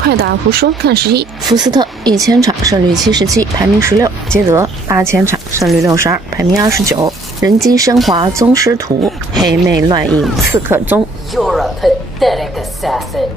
快打胡说，看十一。福斯特一千场胜率七十七，排名十六；捷德八千场胜率六十二，排名二十九。人机升华宗师图，黑妹乱影刺客宗。You're a pathetic assassin.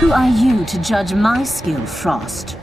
Who are you to judge my skill, Frost?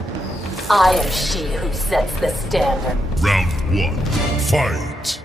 I am she who sets the standard. Round one, fight.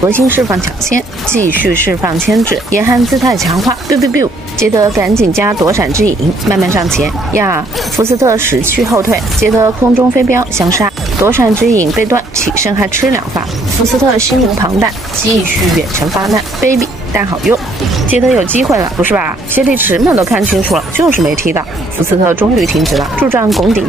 核心释放抢先，继续释放牵制，严寒姿态强化。biu biu biu，杰德赶紧加躲闪之影，慢慢上前呀！福斯特识趣后退，杰德空中飞镖相杀，躲闪之影被断，起身还吃两发。福斯特心无旁贷，继续远程发难。baby，但好用，杰德有机会了，不是吧？谢利什么都看清楚了，就是没踢到。福斯特终于停止了，助战拱顶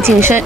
近身，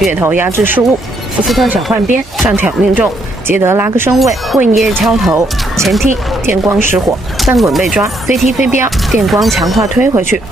月头压制失误。福斯特想换边，上挑命中。杰德拉个身位，混叶敲头，前踢电光石火，翻滚被抓，飞踢飞镖，电光强化推回去。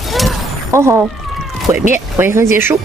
哦吼，毁灭，回合结束。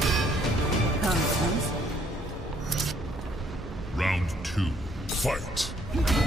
Round two, fight.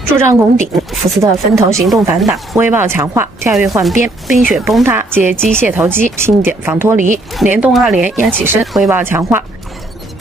助战拱顶，福斯特分头行动反打，微爆强化，跳跃换边，冰雪崩塌，接机械投击，轻点防脱离，联动二连压起身，微爆强化，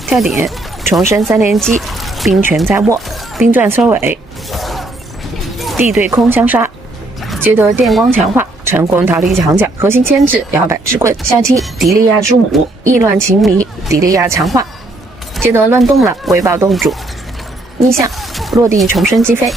跳点重生三连击，冰拳在握，冰钻收尾，地对空相杀，捷德电光强化，成功逃离墙角，核心牵制，摇摆之棍下踢，迪利亚之舞，意乱情迷，迪利亚强化，捷德乱动了，微爆冻住，逆向落地重生击飞，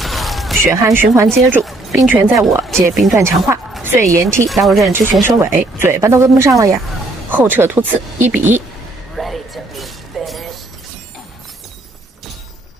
血汗循环接住，冰拳在我，接冰钻强化，碎岩踢刀刃之拳收尾，嘴巴都跟不上了呀，后撤突刺一比一。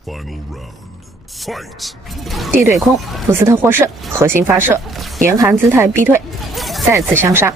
Final round. 地对空，福斯特获胜，核心发射，严寒姿态逼退，再次相杀，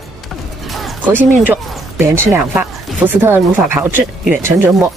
核心命中，连吃两发，福斯特如法炮制，远程折磨，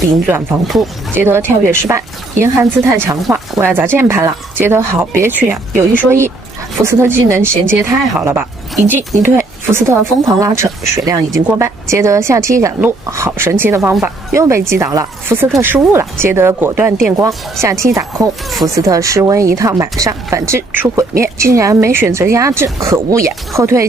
冰转防扑，捷德跳跃失败，严寒姿态强化，我要砸键盘了，捷德好憋屈呀，有一说一，福斯特技能衔接太好了吧，一进一退。福斯特疯狂拉扯，血量已经过半。杰德下踢赶路，好神奇的方法，又被击倒了。福斯特失误了，杰德果断电光下踢打空，福斯特失温一套满上，反制出毁灭，竟然没选择压制，可恶呀！后退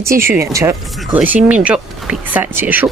继续远程，核心命中，比赛结束。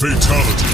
Fatality.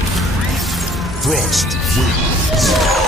Frost wins.